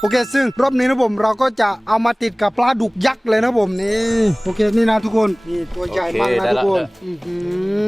โอเค ซึ่งรอบนี้นะผมเราก็จะเอามาติดกับปลาดุกยักษ์เลยนะผมนี่โอเคนี่นะทุกคนนี่ตัวใหญ่มากโอเคนะได้ทุละกคนอื้อหื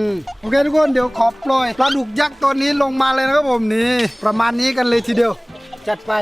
อโอเคทุกคนเดี๋ยวขอปล่อยปลาดุกยักษ์ตัวนี้ลงมาเลยนะครับผมนี่ประมาณนี้กันเลยทีเดียว จัดไป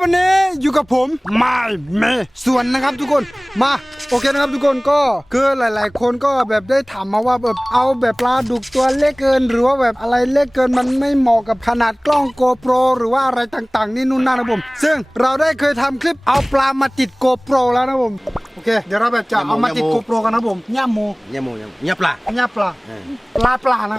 วัสดีครับวันนี้อยู่กับผมมาเมส่วนนะครับทุกคนมาโอเคนะครับทุกคนก็คือหลาย ๆ คนก็แบบได้ถามมาว่าแบบเอาแบบปลาดุกตัวเล็กเกิน หรือว่าแบบอะไรเล็กเกินมันไม่เหมาะกับขนาดกล้องโกโปรหรือว่าอะไรต่าง ๆ นี่นู่นนั่นนะผม ซึ่งเราได้เคยทำคลิปเอาปลามาติดโกโปรแล้วนะผมโอเคเดี๋ยวเราแบบจะเอามาติดโกโปรกันนะผมย่าโมเนี่ยหมูเนี่ยเนี่ยปลาย่าปลาเออปลาปลานะ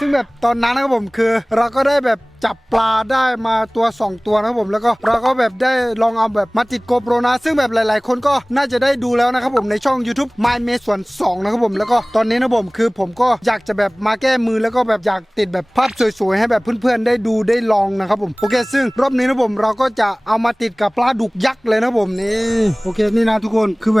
ซึ่งแบบตอนนั้นนะครับผมคือ เราก็ได้แบบ จับปลาได้มาตัว 2 ตัวนะครับผมแล้วก็เราก็แบบได้ลองเอาแบบมาติดโกโปรนะ ซึ่งแบบหลาย ๆ คนก็น่าจะได้ดูแล้วนะครับผมในช่อง YouTube My m a ส่วน2นะครับผมแล้วก็ตอนนี้นะผมคือผมก็อยากจะแบบมาแก้มือแล้วก็แบบอยากติดแบบภาพสวย ๆ ให้แบบเพื่อน ๆ ได้ดูได้ลองนะครับผมโอเค ซึ่งรอบนี้นะผมเราก็จะเอามาติดกับปลาดุกยักษ์เลยนะผมนี่โอเคนี่นะทุกคนคือแ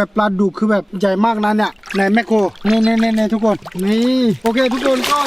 บบปลาดุกคือแบบใหญ่มากนะเนี่ยในแมคโครนี่นี่นี่นี่ทุกคนนี่โอเค ทุกคนก็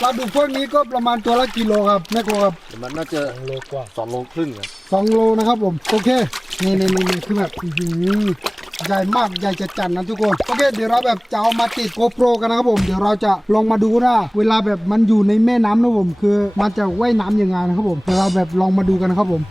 ปลาดุกพวกนี้ก็ประมาณตัวละกิโลครับแม่โคครับมันน่าจะโลกว่าสองโลครึ่งอะสองโลนะครับผมโอเคนี่นี่นี่นี่คือแบบอื้อหือใหญ่มากใหญ่จัดจันนะทุกคนโอเคเดี๋ยวเราแบบจะเอามาติดโกโปรกันนะครับผมเดี๋ยวเราจะลองมาดูนะเวลาแบบมันอยู่ในแม่น้ำนะผมคือมันจะว่ายน้ำยังไงนะครับผมเดี๋ยวเราแบบลองมาดูกันนะครับผม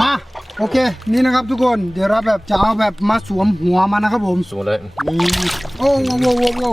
มา โอเค นี่นะครับทุกคนเดี๋ยวเราแบบจะเอาแบบมาสวมหัวมันนะครับผม สูงเลยนี่โอ้โหโว้โว้โว้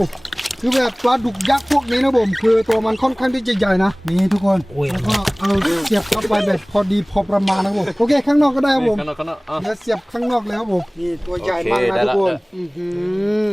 คือแบบปลาดุกยักษ์พวกนี้นะผมคือตัวมันค่อนข้างที่จะใหญ่นะนี่ทุกคนแล้วก็เอาเสียบเข้าไปแบบพอดีพอประมาณนะครับผมโอเคข้างนอกก็ได้ครับผม ข้างนอกข้างนอกอะ เดี๋ยวเสียบข้างนอกเลยครับผมนี่ตัวใหญ่มากโอเคนะได้ทุกละคนได้อื้อหือ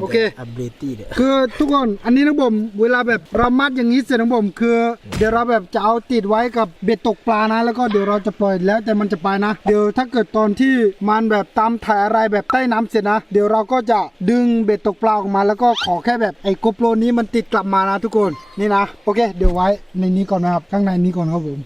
โอโอเคเค ability เด้อคือทุกคนอันนี้นะผมเวลาแบบเรามัดอย่างนี้เสร็จนะผมคือ เดี๋ยวเราแบบจะเอาติดไว้กับเบ็ดตกปลานะ แล้วก็เดี๋ยวเราจะปล่อยแล้วแต่มันจะไปนะเดี๋ยวถ้าเกิดตอนที่มันแบบตามถ่ายอะไรแบบใต้น้ำเสร็จนะ เดี๋ยวเราก็จะดึงเบ็ดตกปลาออกมาแล้วก็ขอแค่แบบไอ้โกโปรนี้มันติดกลับมานะทุกคนนี่นะโอเค เดี๋ยวไว้ในนี้ก่อนนะครับข้างในนี้ก่อนครับผม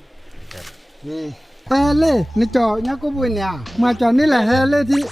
นี่เฮเล่ในจอเนี้ยกบุญเนี่ยมาจอนี่แหละเฮเล่ที่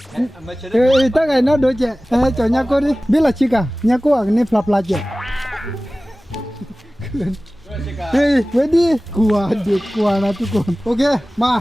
เอ้ยตั้งไงนะโดเจเอ้ยจอเนี้ยก็ดิบิลชิกาเนี้ยก็อันนี้พลาพลาเจเฮ้ยเวดีกลัวเด็กกลัวนะทุกคนโอเคมา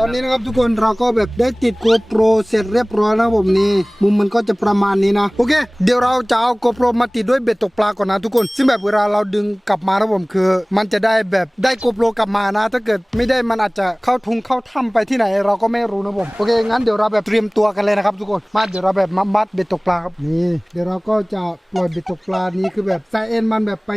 ตอนนี้นะครับทุกคนเราก็แบบได้ติดโกโปรเสร็จเรียบร้อยแล้วผมนี่มุมมันก็จะประมาณนี้นะโอเคเดี๋ยวเราจะเอาโกโปรมาติดด้วยเบ็ดตกปลาก่อนนะทุกคน ซึ่งแบบเวลาเราดึงกลับมานะผมคือ มันจะได้แบบได้โกโปรกลับมานะ ถ้าเกิดไม่ได้มันอาจจะเข้าทุงเข้าถ้ำไปที่ไหนเราก็ไม่รู้นะผมโอเคงั้นเดี๋ยวเราแบบเตรียมตัวกันเลยนะครับทุกคนมาเดี๋ยวเราแบบมามัดเบ็ดตกปลาครับนี่เดี๋ยวเราก็จะปล่อยเบ็ดตกปลานี้คือแบบสายเอ็นมันแบบไป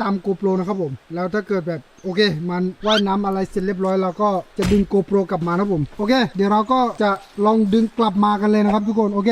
ตามโกโปรนะครับผมแล้วถ้าเกิดแบบโอเค มันว่ายน้ำอะไรเสร็จเรียบร้อยเราก็จะดึงโกโปรกลับมานะครับผมโอเค เดี๋ยวเราก็จะลองดึงกลับมากันเลยนะครับทุกคนโอเค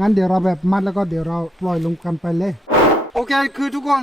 งั้นเดี๋ยวเราแบบมัดแล้วก็เดี๋ยวเราปล่อยลงกันไปเลย โอเคคือทุกคน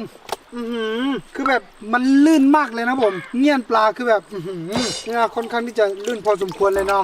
อือหือคือแบบมันลื่นมากเลยนะผม เงี้ยนปลาคือแบบอือหือเนี่ยค่อนข้างที่จะลื่นพอสมควรเลยเนาะ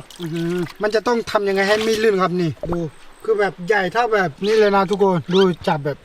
มันจะต้องทำยังไงให้ไม่ลื่นครับนี่ดู คือแบบใหญ่เท่าแบบนี้เลยนะทุกคนดูจับแบบ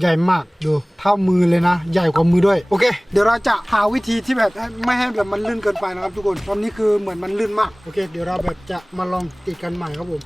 ใหญ่มากดูเท่ามือเลยนะ ใหญ่กว่ามือด้วยโอเค เดี๋ยวเราจะหาวิธีที่แบบไม่ให้แบบมันลื่นเกินไปนะครับทุกคนตอนนี้คือเหมือนมันลื่นมากโอเค เดี๋ยวเราแบบจะมาลองติดกันใหม่ครับผม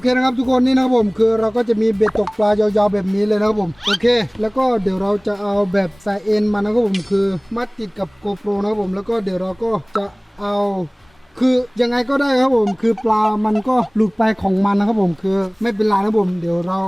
เคนะครับทุกคนนี่นะครับผมคือเราก็จะมีเบ็ดตกปลายาวๆแบบนี้เลยนะครับผมโอเค แล้วก็เดี๋ยวเราจะเอาแบบสายเอ็นมานะครับผมคือมัดติดกับโกโปรนะครับผมแล้วก็เดี๋ยวเราก็จะเอาคือยังไงก็ได้ครับผม คือปลามันก็หลุดไปของมันนะครับผม คือไม่เป็นไรนะครับผม เดี๋ยวเรา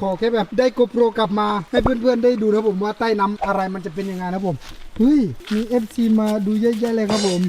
ขอแค่แบบได้โกโปรกลับมาให้เพื่อนๆได้ดูนะครับผมว่าใต้น้ำอะไรมันจะเป็นยังไงนะครับผม เฮ้ย มี FC มาดูเยอะแยะเลยครับผม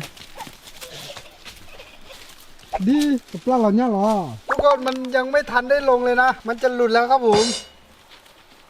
ดีกับปลาเหล่านี้เหรอ กคนมันยังไม่ทันได้ลงเลยนะ มันจะหลุดแล้วครับผม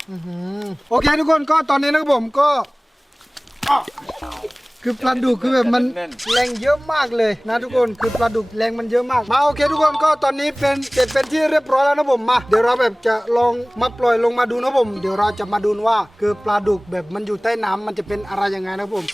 อื้อหือโอเคทุกคนก็ตอนนี้นะครับผมก็อ้อคือปลาดุกคือแบบมันแรงเยอะมากเลยนะทุกคนคือปลาดุกแรงมันเยอะมากมาโอเคทุกคนก็ตอนนี้เป็นเสร็จเป็นที่เรียบร้อยแล้วนะผมมาเดี๋ยวเราแบบจะลองมาปล่อยลงมาดูนะผม เดี๋ยวเราจะมาดูว่า คือปลาดุกแบบมันอยู่ใต้น้ำมันจะเป็นอะไรยังไงนะผม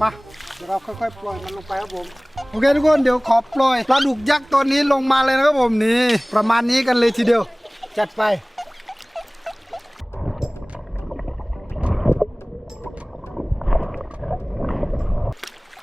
มา เดี๋ยวเราค่อยๆปล่อยมันลงไปครับผม โอเคทุกคนเดี๋ยวขอปล่อยปลาดุกยักษ์ตัวนี้ลงมาเลยนะครับผมนี่ประมาณนี้กันเลยทีเดียว จัดไป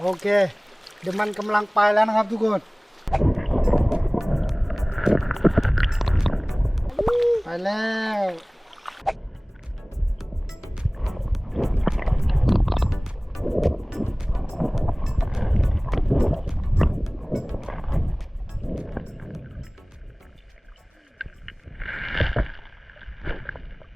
โอเค เดี๋ยวมันกำลังไปแล้วนะครับทุกคน ไปแล้ว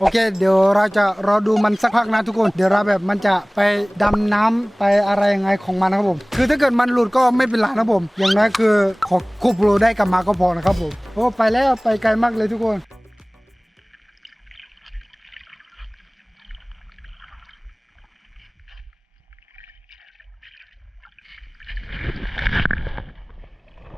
โอเค เดี๋ยวเราจะรอดูมันสักพักนะทุกคน เดี๋ยวเราแบบมันจะไปดำน้ำไปอะไรยังไงของมันนะครับผม คือถ้าเกิดมันหลุดก็ไม่เป็นไรนะครับผม อย่างน้อยคือขอคูโปรได้กลับมาก็พอนะครับผม โอ้ไปแล้วไปไกลมากเลยทุกคน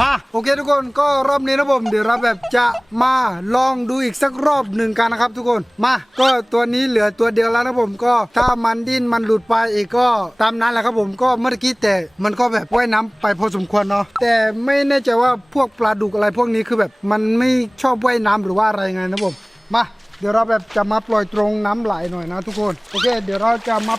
มา โอเคทุกคนก็รอบนี้นะผมเดี๋ยวเราแบบจะมาลองดูอีกสักรอบหนึ่งกันนะครับทุกคนมาก็ตัวนี้เหลือตัวเดียวแล้วนะผมก็ถ้ามันดิ้นมันหลุดไปอีกก็ตามนั้นแหละครับผมก็เมื่อกี้แต่มันก็แบบว่ายน้ำไปพอสมควรเนาะแต่ไม่แน่ใจว่าพวกปลาดุกอะไรพวกนี้คือแบบมันไม่ชอบว่ายน้ำหรือว่าอะไรไงนะผมมาเดี๋ยวเราแบบจะมาปล่อยตรงน้ำไหลหน่อยนะทุกคนโอเค เดี๋ยวเราจะมา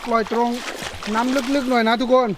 ปล่อยตรงน้ำลึกๆหน่อยนะทุกคน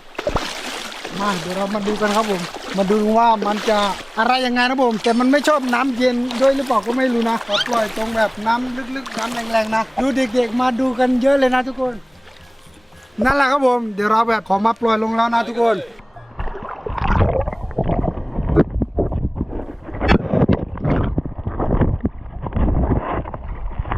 มาเดี๋ยวเรามาดูกันครับผม มาดูว่ามันจะอะไรยังไงนะผม แต่มันไม่ชอบน้ำเย็นด้วยหรือเปล่าก็ไม่รู้นะเราปล่อยตรงแบบน้ำลึกๆ น้ำแรงๆนะ ดูเด็กๆ มาดูกันเยอะเลยนะทุกคน นั่นแหละครับผม เดี๋ยวเราแบบขอมาปล่อยลงแล้วนะทุกคน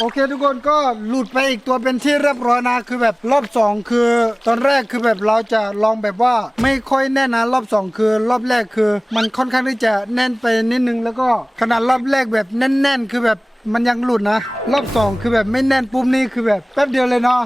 โอเคทุกคนก็หลุดไปอีกตัวเป็นที่เรียบร้อยนะคือแบบรอบสองคือ ตอนแรกคือแบบเราจะลองแบบว่าไม่ค่อยแน่นนะรอบสองคือ รอบแรกคือ มันค่อนข้างที่จะแน่นไปนิดนึงแล้วก็ขนาดรอบแรกแบบแน่น ๆ คือแบบมันยังหลุดนะ รอบสองคือแบบไม่แน่นปุ๊บนี่คือแบบแป๊บเดียวเลยเนาะ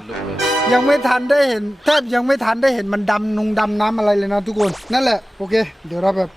ยังไม่ทันได้เห็นแทบยังไม่ทันได้เห็นมันดำนุงดำน้ำอะไรเลยนะทุกคนนั่นแหละโอเค เดี๋ยวเราแบบ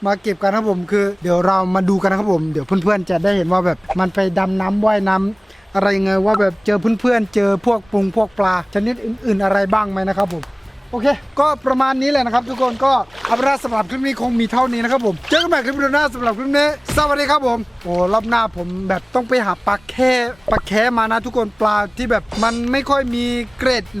มาเก็บกันครับผมคือ เดี๋ยวเรามาดูกันนะครับผม เดี๋ยวเพื่อนๆจะได้เห็นว่าแบบมันไปดำน้ำว่ายน้ำ อะไรยังไงว่าแบบเจอเพื่อนๆเจอพวกปรุงพวกปลาชนิดอื่น ๆ อะไรบ้างไหมนะครับผมโอเค ก็ประมาณนี้แหละนะครับ ทุกคนก็อาเป็นว่าสำหรับคลิปนี้คงมีเท่านี้นะครับผมเจอกันใหม่คลิปวิดีโอหน้าสำหรับคลิปนี้สวัสดีครับผมโอ้รอบหน้าผมแบบต้องไปหาปลาแค่ปลาแค่มานะทุกคนปลาที่แบบมันไม่ค่อยมีเกรด ห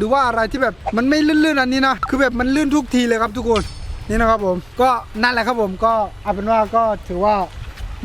รือว่าอะไรที่แบบมันไม่ลื่นๆอันนี้นะคือแบบมันลื่นทุกทีเลยครับทุกคนนี่นะครับผมก็นั่นแหละครับผมก็เอาเป็นว่าก็ถือว่า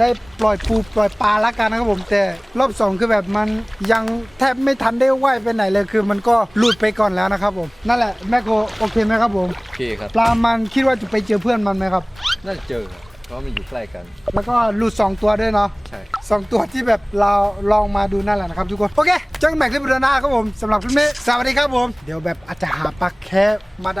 ได้ปล่อยปูปล่อยปลาละกันนะครับผมแต่รอบสองคือแบบมันยังแทบไม่ทันได้ว่ายไปไหนเลยคือ มันก็หลุดไปก่อนแล้วนะครับผมนั่นแหละแม่โคโอเคไหมครับผมโอเคครับ ปลามันคิดว่าจะไปเจอเพื่อนมันไหมครับ น่าจะเจอครับเพราะมันอยู่ใกล้กัน แล้วก็หลุดสองตัวด้วยเนาะ ใช่ สองตัวที่แบบเราลองมาดูนั่นแหละนะครับทุกคน โอเคเจอกันใหม่คลิปวิดีโอหน้าครับผมสำหรับคลิปนี้สวัสดีครับผม เดี๋ยวแบบอาจจะหาปลาแค่มาด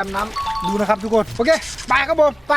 ำน้ำดูนะครับทุกคน โอเค ไปครับผม ไป